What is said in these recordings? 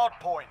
Hard point.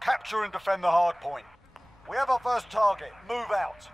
Capture and defend the hard point. We have our first target. Move out.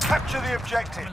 Capture the objective.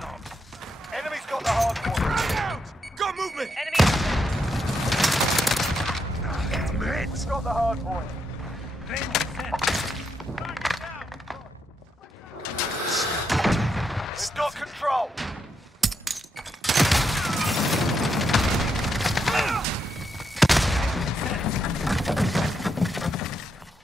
Enemy's got the hard point. Got movement! Enemy We've got the hard point. We've got control.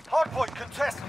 Hardpoint contested.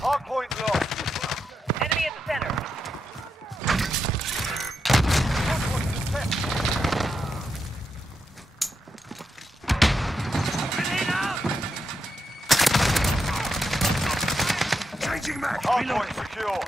Hardpoint lost. enemy at the center. Hardpoint contested. Changing mag! Hardpoint secure.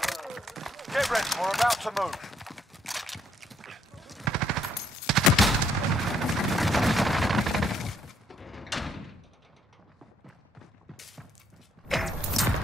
Get ready, we're about to move.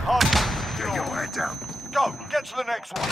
Hardpoint Get your head down! Go, get to the next one.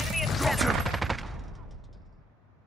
Enemy at Got him!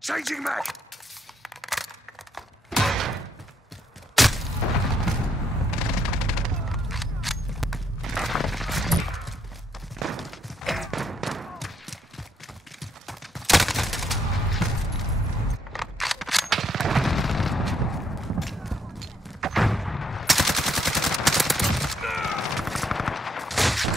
Changing mag!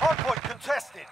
Hardpoint contested.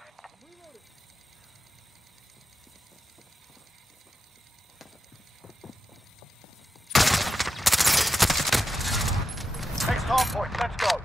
Next hardpoint, let's go.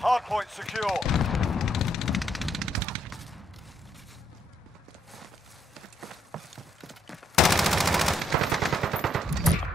Hardpoint secure.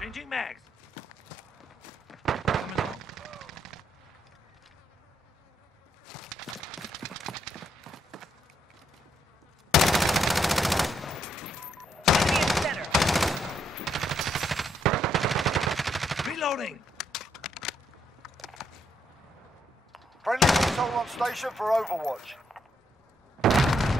Changing mags. Reloading. Friendly control on station for Overwatch.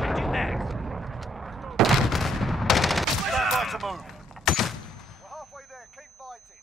Changing mags. Stand by to move. We're halfway there, keep fighting.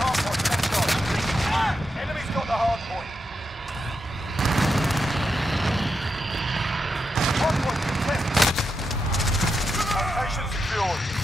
Hardpoint, let's go. Enemy's got the hard point. Hardpoint contested. Location secured.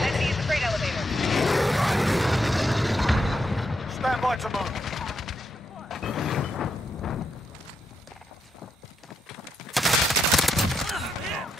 Enemy at the freight elevator. Stand by to move.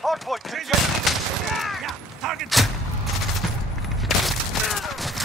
Hardpoint. Yeah, target.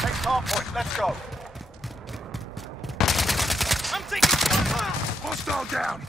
Next hardpoint, let's go. I'm taking fire. Hostile down!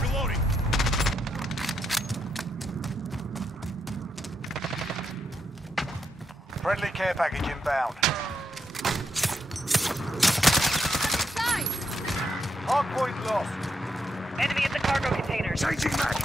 Reloading. Friendly care package inbound. Hardpoint lost. Enemy at the cargo containers. Changing mag!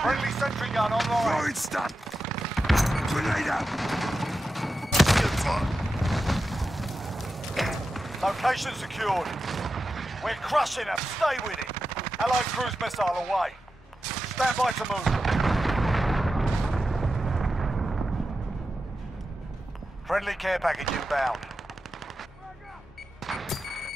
Friendly sentry gun online. Throwing stun! Grenade out! Location secured. We're crushing them. Stay with it. Allied cruise missile away. Stand by to move. Friendly care package inbound.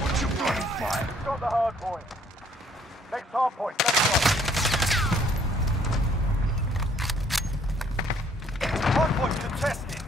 Watch your bloody fire! Got the hard point. Next hard point. Let's. Hard point contested.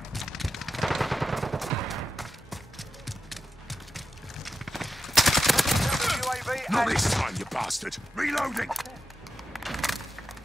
UAV Not this time, you bastard! Reloading!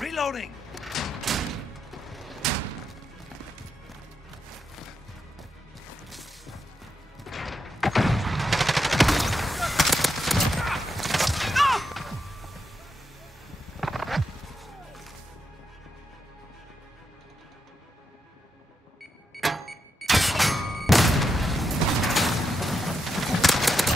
Reloading.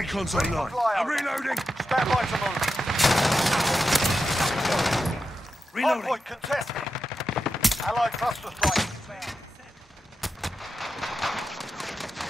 UAV on Friendly station. recon's Ready online. flyover. I'm reloading! Stand by to move. Reloading. point contested. Allied cluster strike.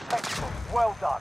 Tactical. Well done.